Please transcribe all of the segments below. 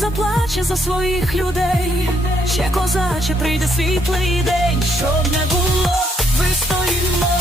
заплаче за своїх людей. Ще козаче прийде світлий день, щоб не було, вистоїмо,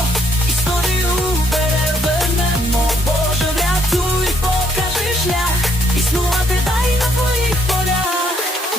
історію перевернемо. Боже, врятуй, покажи шлях, існувати дай на твоїх полях.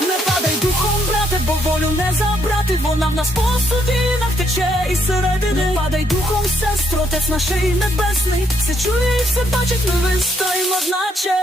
Не падай духом, брате, бо волю не забрати, вона в нас по судинах тече і середини. Не падай духом, сестро, отець наший небесний, все чує і все бачить, ми вистоїмо, одначе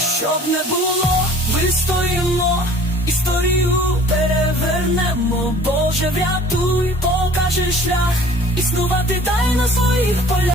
щоб не було, вистоїмо, історію перевернемо. Боже, врятуй, покажи шлях, існувати дай на своїх полях.